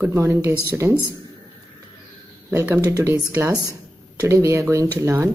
Good morning dear students. Welcome to today's class. Today we are going to learn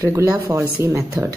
regula falsi method.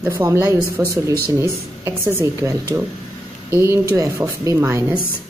The formula used for solution is x is equal to a into f of b minus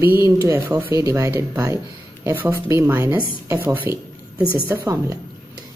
b into f of a divided by f of b minus f of a. This is the formula.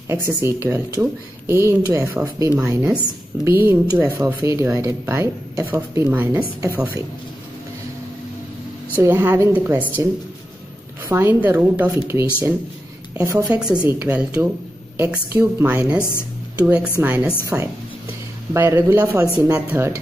x is equal to a into f of b minus b into f of a divided by f of b minus f of a. So we are having the question find the root of equation f of x is equal to x cube minus 2x minus 5. By regula falsi method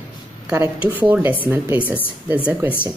correct to 4 decimal places. This is the question.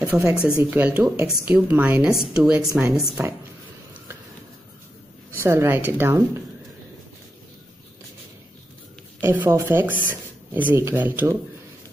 f of x is equal to x cube minus 2x minus 5. So I'll write it down. f of x is equal to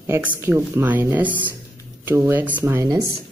x cube minus 2x minus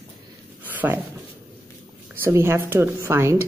5. So we have to find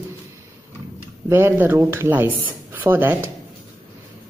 where the root lies. For that,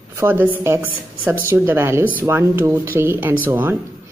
for this x, substitute the values 1, 2, 3 and so on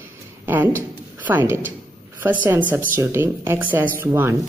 and find it. First I am substituting x as 1.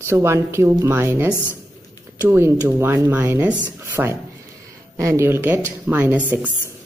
So 1 cube minus 2 into 1 minus 5 and you will get minus 6.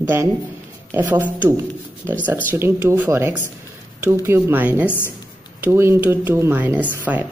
Then f of 2 that is substituting 2 for x 2 cube minus 2 into 2 minus 5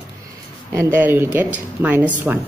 and there you will get minus 1.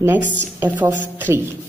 Next f of 3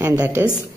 and that is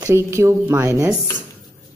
3 cube minus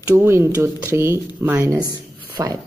2 into 3 minus 5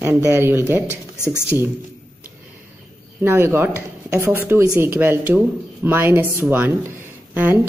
and there you will get 16. Now you got f of 2 is equal to minus 1 and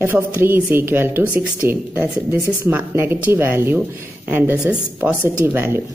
f of 3 is equal to 16. That's, this is negative value and this is positive value.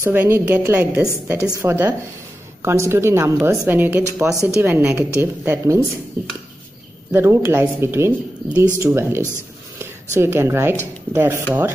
So when you get like this, that is for the consecutive numbers, when you get positive and negative, that means the root lies between these two values. So you can write, therefore,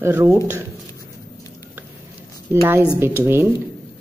root lies between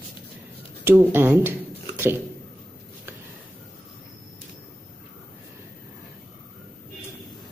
2 and 3.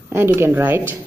And you can write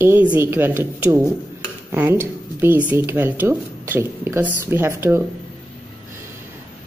a is equal to 2 and b is equal to 3 because we have to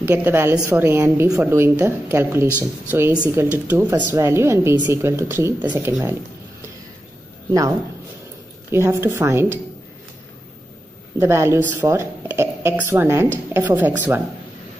get the values for a and b for doing the calculation. So a is equal to 2 first value and b is equal to 3 the second value. Now you have to find the values for x1 and f of x1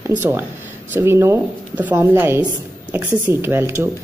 and so on. So we know the formula is x is equal to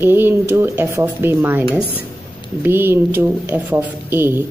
a into f of b minus b into f of a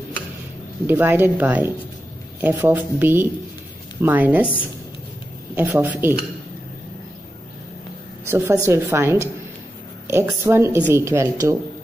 divided by f of b minus f of a. So first we'll find x1 is equal to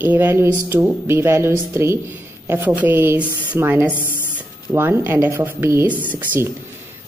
a value is 2, b value is 3, f of a is minus 1 and f of b is 16.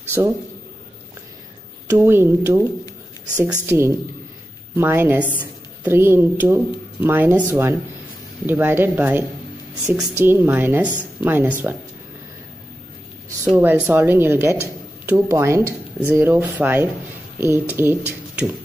So 2 into 16 minus 3 into minus 1 divided by 16 minus minus 1. So while solving you'll get 2.05882.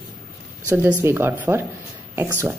So this we got for x1.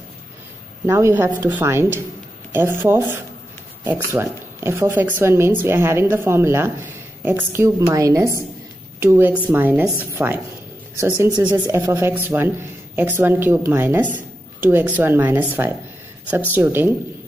Now you have to find f of x1. f of x1 means we are having the formula x cube minus 2x minus 5. So since this is f of x1, x1 cube minus 2x1 minus 5. Substituting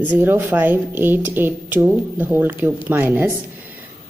2.05882 the whole cube minus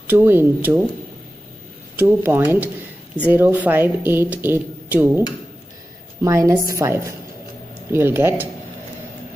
2 into 2.05882 minus 5 you will get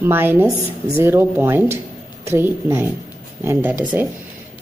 minus 0.39 and that is a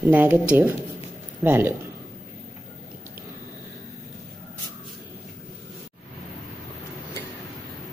negative value.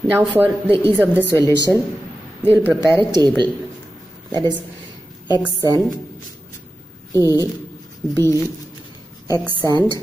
Now for the ease of the solution, we will prepare a table that is xn, a, b, x and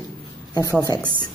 f of x.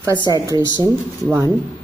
First iteration 1.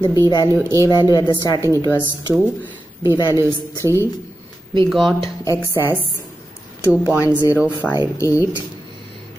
The b value, a value at the starting it was 2, b value is 3. We got x as 2.058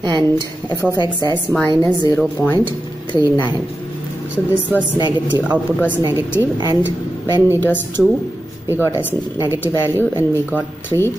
and f of x as minus 0.39 so this was negative output was negative and when it was 2 we got as negative value. When we got 3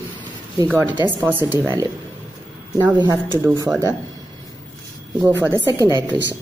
we got it as positive value. Now we have to do for the go for the second iteration.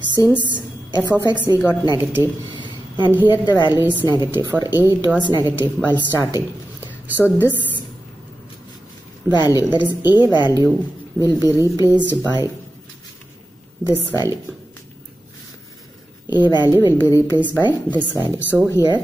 Since f of x we got negative and here the value is negative. For a it was negative while starting. So this value that is a value will be replaced by this value. A value will be replaced by this value. So here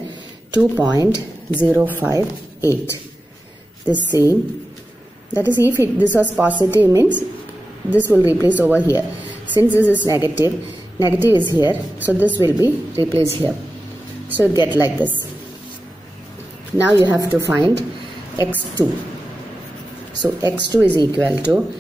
2.058 the same that is if it, this was positive means this will replace over here. Since this is negative negative is here so this will be replaced here. So get like this. Now you have to find x2 so x2 is equal to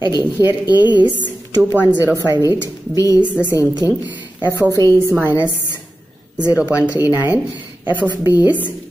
again here a is 2.058 b is the same thing. F of a is minus 0.39 f of b is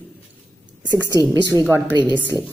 16 which we got previously.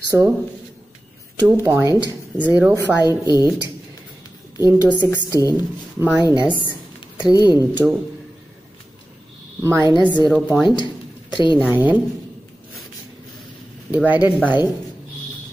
So 2.058 into 16 minus 3 into minus 0.39 divided by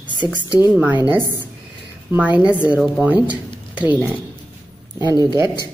16 minus minus 0.39 and you get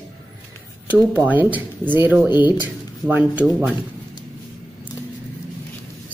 2.08121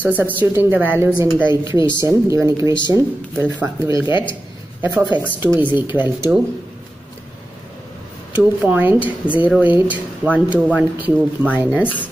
so substituting the values in the equation, given equation, we'll, we'll get f of x2 is equal to 2.08121 cube minus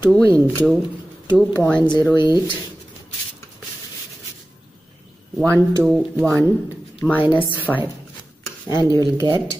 2 into 2.08121 minus 5 and you will get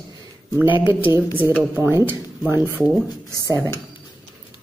negative 0.147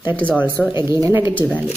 that is also again a negative value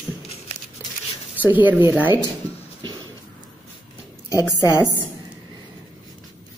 so here we write x as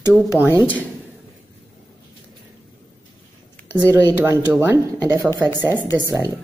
2.08121 and f of x as this value.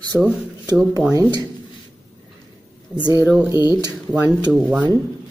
So 2.08121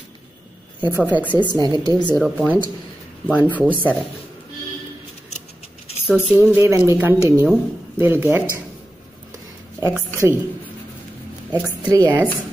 f of x is negative 0.147. So same way when we continue we'll get x3 x3 as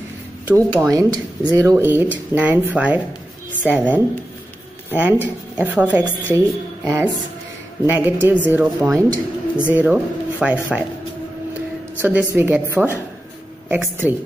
2.08957 and f of x3 as negative 0.055. So this we get for x3.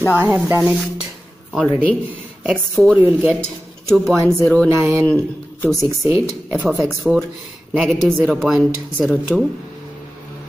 Now I have done it already. x4 you will get 2.09268 f of x4 negative 0.02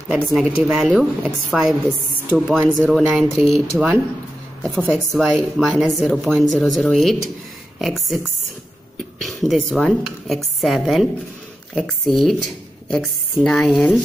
that is negative value. X5 this 2.09381 f of xy minus 0.008 x6 this one. X7 x8 x9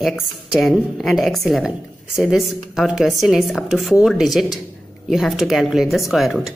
x10 and x11 say this our question is up to 4 digit. You have to calculate the square root.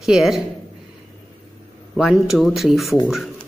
Here 1 2 3 4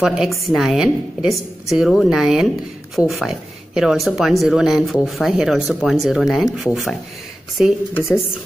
for x9, it is 0945. Here also 0.0945. Here also 0.0945. See, this is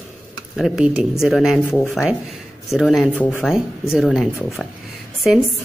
repeating 0945, 0945, 0945. Since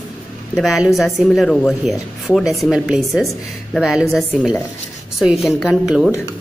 the values are similar over here, four decimal places, the values are similar. So you can conclude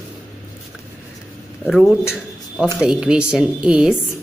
root of the equation is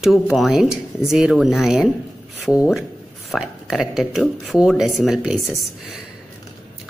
2.094 5 corrected to 4 decimal places.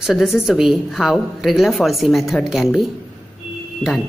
So this is the way how regula falsi method can be done.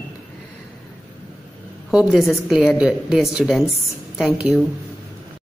Hope this is clear dear students. Thank you.